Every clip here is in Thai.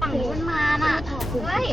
ฝั่งนู้นมาน่ะเฮ้ย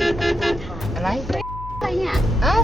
อะไร อะไรเนี่ยเอ้า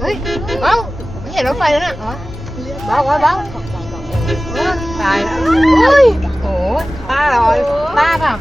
เฮ้ย เอ้า ไม่เห็นรถไฟแล้วน่ะเบาเบาเบาเออตายแล้วเฮ้ยโอ้ยป้าลอยป้าเปล่า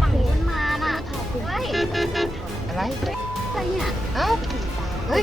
ฝั่งนู้นมาน่ะเฮ้ยอะไรอะไรเนี่ยเอ้า เฮ้ย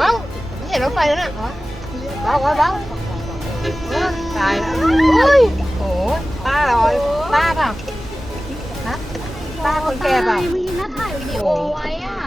เอ้า ไม่เห็นรถไฟแล้วน่ะเบา เบาเบาเออตายแล้วเฮ้ยโอ้ยป้าลอยป้าเปล่าฮะป้าคนแก่เปล่าตยเมื่อกี้น่าถ่ายวิดีโอไว้อะ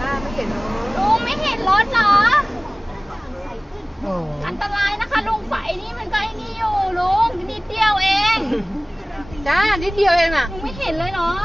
ป้าไม่เห็นเหรอลุงไม่เห็นรถเหรอโอ้อันตรายนะคะลุงไฟนี่มันก็ไอ้นี่อยู่ลุงนิดเดียวเองจ้านิดเดียวเองอะลุงไม่เห็นเลยเนาะ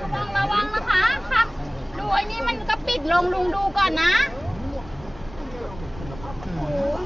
ระวังระวังนะคะครับดูไอ้นี่มันก็ปิดลงลุงดูก่อนนะ อืม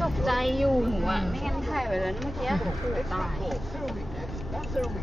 ตก ใจอยู่หนูอะ ไม่งั้นถ่ายไว้แล้วนะเมื่อกี้โอ้โหตาย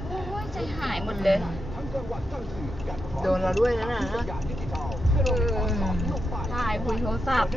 โอ้ยใจหายหมดเลย โดนเราด้วยนะน่ะนะเออถ่ายคุยโทรศัพท์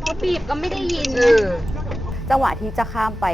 เขาบีบก็ไม่ได้ยินเออจังหวะที่จะข้ามไป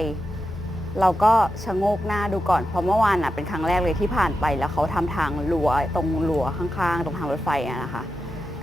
เราก็ชะโงกหน้าดูก่อนเพราะเมื่อวานอะเป็นครั้งแรกเลยที่ผ่านไปแล้วเขาทำทางรั้วตรงรั้วข้างๆ ตรงทางรถไฟอะนะคะ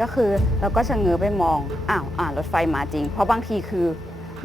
ก็คือเราก็ชะเง้อไปมองอ้าวอ่ารถไฟมาจริง เพราะบางทีคือ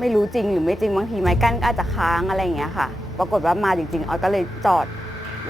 ไม่รู้จริงหรือไม่จริงบางทีไม้กั้นก็อาจจะค้างอะไรอย่างเงี้ยค่ะ ปรากฏว่ามาจริงๆออยก็เลยจอด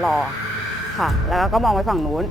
รอค่ะ แล้วก็มองไปฝั่งนู้น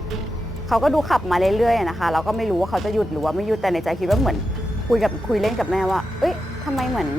เขาก็ดูขับมาเรื่อยๆนะคะ เราก็ไม่รู้ว่าเขาจะหยุดหรือว่าไม่หยุดแต่ในใจคิดว่าเหมือนคุยกับคุยเล่นกับแม่ว่า เอ้ยทำไมเหมือน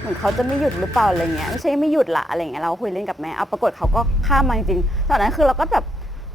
เหมือนเขาจะไม่หยุดหรือเปล่าอะไรเงี้ยไม่ใช่ไม่หยุดละอะไรเงี้ยเราคุยเล่นกับแม่เอาปรากฏเขาก็ข้ามมาจริงๆตอนนั้นคือเราก็แบบ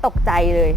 ตกใจเลย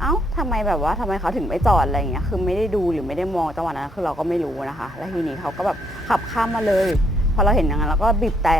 เอ้าทำไมแบบว่าทำไมเขาถึงไม่จอดอะไรเงี้ย คือไม่ได้ดูหรือไม่ได้มองจังหวะนั้นคือเราก็ไม่รู้นะคะ แล้วทีนี้เขาก็แบบขับข้ามมาเลย พอเราเห็นอย่างนั้นเราก็บีบแต่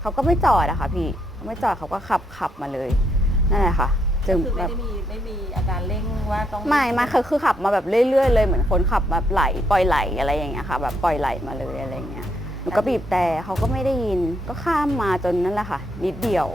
เขาก็ไม่จอดอะค่ะพี่เขาไม่จอดเขาก็ขับขับมาเลยนั่นแหละค่ะจึงคือแบไม่บ ได้มีไม่มีอาการเร่งว่าต้องไม่ไม่คือคือขับมาแบบเรื่อยๆเลยเหมือนคนขับแบบไหลปล่อยไหลอะไรอย่างเงี้ยค่ะ แบบปล่อยไหลมาเลยอะไรอย่างเงี้ยหนูก็บีบแต่เขาก็ไม่ได้ยินก็ข้ามมาจนนั่นแหละค่ะ นิดเดียว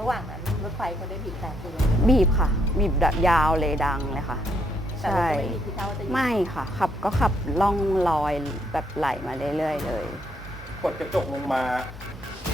ระหว่างนั้นรถไฟเขาได้บีบแต่คุณบีบค่ะ บีบแบบยาวเลยดังเลยค่ะ แต่รถก็ไม่มีทีท่าว่าจะหยุดไม่ค่ะ ขับก็ขับล่องลอยแบบไหลมาเรื่อยๆเลย กดกระจกลงมา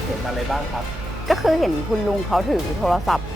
เห็นอะไรบ้างครับ ก็คือเห็นคุณลุงเขาถือโทรศัพท์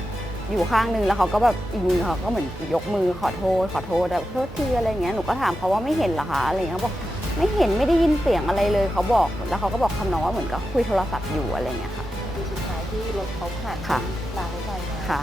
อยู่ข้างนึงแล้วเขาก็แบบอีกมือเขาก็เหมือนยกมือขอโทษขอโทษแบบโทษทีอะไรเงี้ยหนูก็ถามเขาว่าไม่เห็นเหรอคะอะไรเงี้ยเขาบอกไม่เห็นไม่ได้ยินเสียงอะไรเลยเขาบอก แล้วเขาก็บอกคำนองว่าเหมือนกับคุยโทรศัพท์อยู่อะไรเงี้ยค่ะ คือสุดท้ายที่รถเขาผ่านค่ะรางรถไฟมา ค่ะ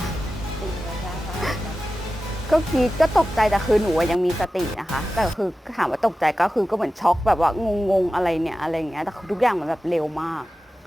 เป็นยังไงบ้างคะก็กรีดก็ตกใจแต่คือหนูอะยังมีสตินะคะ แต่คือถามว่าตกใจก็คือก็เหมือนช็อกแบบว่างงๆอะไรเนี่ยอะไรเงี้ยแต่คือทุกอย่างมันแบบเร็วมาก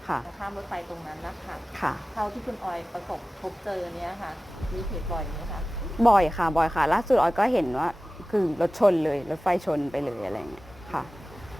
ค่ะข้ามรถไฟตรงนั้นนะคะค่ะ เท่าที่คุณออยประสบพบเจอเนี้ยค่ะ มีเหตุบ่อยไหมคะบ่อยค่ะบ่อยค่ะล่าสุดออยก็เห็นว่า คือรถชนเลยรถไฟชนไปเลยอะไรเงี้ยค่ะ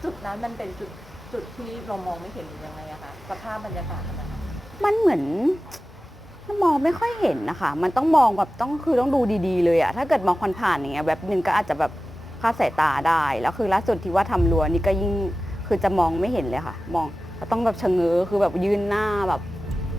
จุดนั้นมันเป็นจุดจุดที่เรามองไม่เห็นหรือยังไงอะคะสภาพบรรยากาศนะคะมันเหมือน มองไม่ค่อยเห็นนะคะ มันต้องมองแบบต้องคือต้องดูดีๆ เลยอะถ้าเกิดมองผ่านๆอย่างเงี้ยแบบนึงก็อาจจะแบบคลาดสายตาได้ แล้วคือล่าสุดที่ว่าทำรั้วนี่ก็ยิ่งคือจะมองไม่เห็นเลยค่ะ มองต้องแบบชะเง้อคือแบบยื่นหน้าแบบ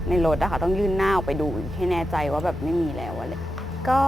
ในรถอะค่ะต้องยื่นหน้าออกไปดูให้แน่ใจว่าแบบไม่มีแล้วอะไรก็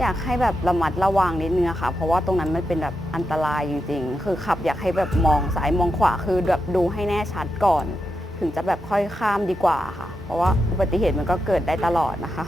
อยากให้แบบระมัดระวังนิดนึงอะค่ะ เพราะว่าตรงนั้นมันเป็นแบบอันตรายจริง ๆ คือขับอยากให้แบบมองซ้ายมองขวาคือแบบดูให้แน่ชัดก่อน ถึงจะแบบค่อยข้ามดีกว่าค่ะ เพราะว่าอุบัติเหตุมันก็เกิดได้ตลอดนะคะ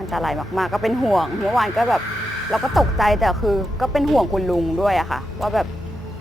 อันตรายมากๆ ก็เป็นห่วงเมื่อวานก็แบบเราก็ตกใจแต่คือก็เป็นห่วงคุณลุงด้วยอะค่ะ ว่าแบบ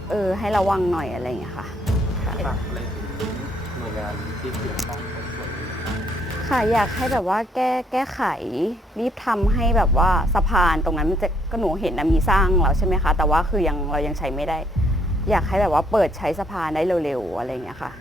เออให้ระวังหน่อยอะไรอย่างเงี้ยค่ะ ฝากอะไรถึงหน่วยงานที่เกี่ยวข้องกับส่วนนี้ครับค่ะอยากให้แบบว่าแก้แก้ไข รีบทำให้แบบว่าสะพานตรงนั้นมันจะก็หนูเห็นนะมีสร้างแล้วใช่ไหมคะ แต่ว่าคือยังเรายังใช้ไม่ได้ อยากให้แบบว่าเปิดใช้สะพานได้เร็วๆอะไรอย่างเงี้ยค่ะ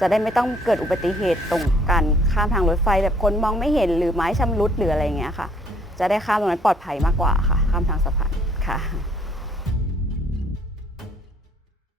จะได้ไม่ต้องเกิดอุบัติเหตุตรงกันข้ามทางรถไฟ แบบคนมองไม่เห็นหรือไม้ชำรุดหรืออะไรอย่างเงี้ยค่ะ จะได้ข้ามตรงนั้นปลอดภัยมากกว่าค่ะ ข้ามทางสะพานค่ะ